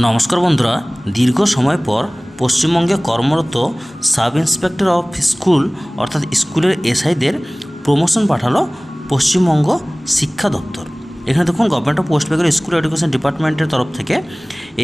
নমস্কার বন্ধুরা, দীর্ঘ সময় পর পশ্চিমবঙ্গে কর্মরত সাব ইন্সপেক্টর অফ স্কুল অর্থাৎ স্কুলের এসআইদের প্রমোশন পাঠালো পশ্চিমবঙ্গ শিক্ষা দপ্তর। এখানে দেখুন government of West Bengal school education ডিপার্টমেন্টের তরফ থেকে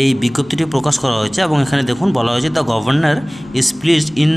এই বিজ্ঞপ্তিটি প্রকাশ করা হয়েছে এবং এখানে দেখুন, বলা হয়েছে the governor is pleased in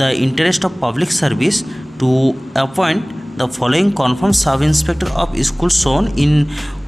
the interest of public service to appoint the following confirmed sub inspector of school shown in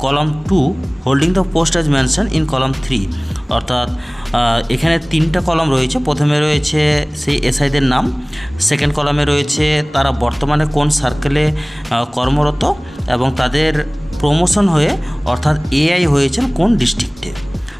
column 2 holding the post as mentioned in column 3 অর্থাৎ এখানে তিনটা কলাম রয়েছে। প্রথমে রয়েছে সেই এসআইদের নাম। সেকেন্ড কলামে রয়েছে তারা বর্তমানে কোন সার্কেলে কর্মরত এবং তাদের প্রমোশন হয়ে অর্থাৎ এআই হয়েছেন কোন ডিস্ট্রিক্টে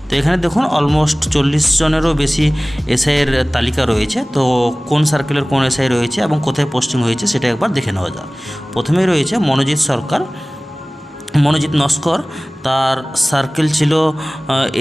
তো এখানে দেখুন অলমোস্ট চল্লিশ জনেরও বেশি এসআইয়ের তালিকা রয়েছে। তো কোন সার্কেলের কোন এসআই রয়েছে এবং কোথায় পোস্টিং হয়েছে সেটা একবার দেখে নেওয়া যাক। প্রথমেই রয়েছে মনোজিৎ সরকার। মনোজিৎ নস্কর, তার সার্কেল ছিল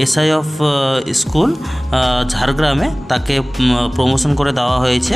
এসআই অফ স্কুল ঝাড়গ্রামে। তাকে প্রমোশন করে দেওয়া হয়েছে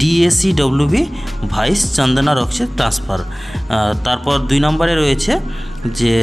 ডিএসি ডব্লিউবি ভাইস চন্দনা রক্সে ট্রান্সফার তারপর দুই নম্বরে রয়েছে যে,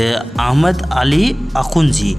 আহমেদ আলী আকুঞ্জি।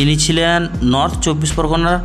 ইনি ছিলেন নর্থ চব্বিশ পরগনার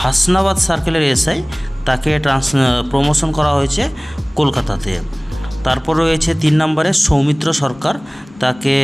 হাসনাবাদ সার্কেলের এসআই তাকে ট্রান্স প্রমোশন করা হয়েছে কলকাতাতে। তারপর রয়েছে তিন নম্বরে সৌমিত্র সরকার। তাকে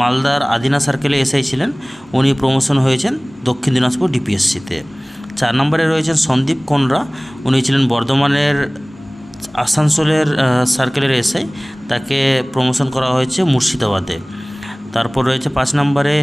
মালদার আদিনা সার্কেলে এসআই ছিলেন। উনি প্রমোশন হয়েছেন দক্ষিণ দিনাজপুর ডিপিএসসিতে চার নম্বরে রয়েছেন সন্দীপ কোনরা। উনি ছিলেন বর্ধমানের আসানসোলের সার্কেলের এসআই তাকে প্রমোশন করা হয়েছে মুর্শিদাবাদে। তারপর রয়েছে পাঁচ নম্বরে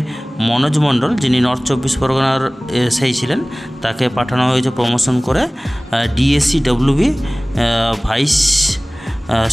মনোজ মণ্ডল, যিনি নর্থ চব্বিশ পরগনার এসআই ছিলেন। তাকে পাঠানো হয়েছে প্রমোশন করে DSC WB vice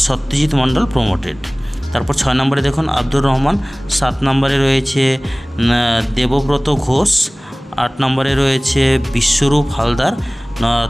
Satyajit Mondal promoted তারপর ছয় নম্বরে দেখুন আব্দুর রহমান, সাত নম্বরে রয়েছে দেবব্রত ঘোষ, আট নম্বরে রয়েছে বিশ্বরূপ হালদার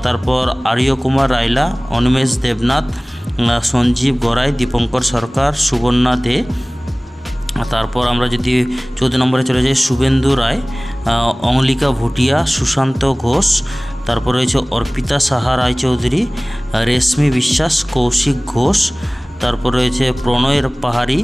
তারপর আর্য কুমার রায়লা অনিমেষ দেবনাথ সঞ্জীব গড়াই, দীপঙ্কর সরকার, সুবর্ণা দে। তারপর আমরা যদি চৌদ্দ নম্বরে চলে যাই, শুভেন্দু রায় অঙ্গলিকা ভুটিয়া, সুশান্ত ঘোষ তারপর রয়েছে অর্পিতা সাহা রায়চৌধুরী, রেশমি বিশ্বাস, কৌশিক ঘোষ, তারপর রয়েছে প্রণয়ের পাহাড়ি,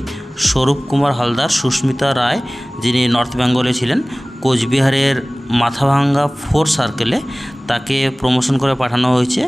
স্বরূপ কুমার হালদার, সুস্মিতা রায়, যিনি নর্থ বেঙ্গলে ছিলেন। কোচবিহারের মাথাভাঙ্গা ফোর সার্কেলে তাকে প্রমোশন করে পাঠানো হয়েছে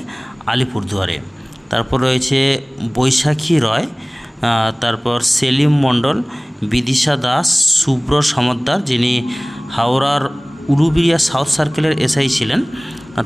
আলিপুরদুয়ারে। তারপর রয়েছে বৈশাখী রয় তারপর সেলিম মণ্ডল, বিদিশা দাস সুব্র সমদ্দার, যিনি হাওড়ার উলুবিরিয়া সাউথ সার্কেলের এসআই ছিলেন।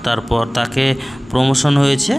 তারপর তাকে প্রমোশন হয়েছে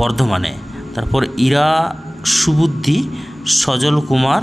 বর্ধমানে। তারপর ইরা সুবুদ্ধি, সজল কুমার,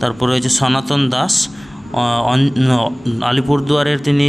তারপর হয়েছে সনাতন দাস আলিপুরদুয়ারের তিনি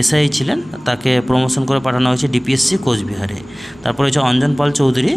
এসআই ছিলেন, তাকে প্রমোশন করে পাঠানো হয়েছে ডিপিএসসি কোচবিহারে। তারপর হচ্ছে অঞ্জন পাল চৌধুরী,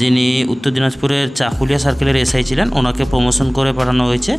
যিনি উত্তর দিনাজপুরের চাকুলিয়া সার্কেলের এসআই ছিলেন, ওনাকে প্রমোশন করে পাঠানো হয়েছে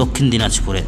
দক্ষিণ দিনাজপুরে।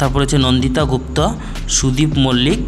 তারপর হচ্ছে নন্দিতা গুপ্তা, সুদীপ মল্লিক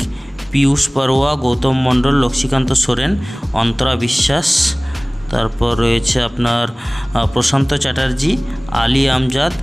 পীয়ূষ পারোয়া, গৌতম মণ্ডল, লক্ষ্মীকান্ত সোরেন, অন্তরা বিশ্বাস, তারপর রয়েছে আপনার প্রশান্ত চ্যাটার্জি, আলী আমজাদ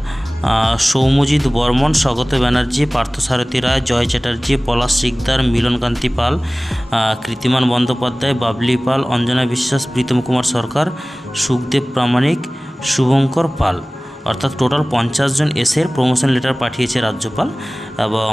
সৌমজিৎ বর্মন, স্বগত ব্যানার্জি পার্থসারথী রায়, জয় চ্যাটার্জি, পলাশ শিকদার মিলনকান্তি পাল কৃতিমান বন্দ্যোপাধ্যায়, বাবলি পাল, অঞ্জনা বিশ্বাস, প্রীতম কুমার সরকার, সুখদেব প্রামাণিক, শুভঙ্কর পাল। অর্থাৎ টোটাল পঞ্চাশ জন এসের প্রমোশন লেটার পাঠিয়েছে রাজ্যপাল এবং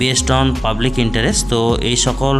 বেসড অন পাবলিক ইন্টারেস্ট তো এই সকল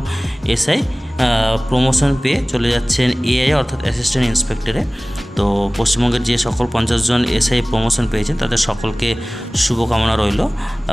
এসআই প্রমোশন পেয়ে চলে যাচ্ছেন এআই অর্থাৎ অ্যাসিস্ট্যান্ট ইন্সপেক্টরে তো পশ্চিমবঙ্গের যে সকল পঞ্চাশ জন এসআই প্রমোশন পেয়েছেন, তাদের সকলকে শুভকামনা রইল।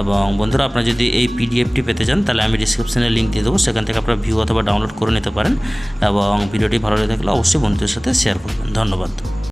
এবং বন্ধুরা, আপনারা যদি এই পিডিএফটি পেতে চান, তাহলে আমি ডিসক্রিপশনে লিঙ্ক দিয়ে দেবো। সেখান থেকে আপনারা ভিউ অথবা ডাউনলোড করে নিতে পারেন। এবং ভিডিওটি ভালো লেগে থাকলে অবশ্যই বন্ধুদের সাথে শেয়ার করবেন। ধন্যবাদ।